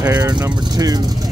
pair number two.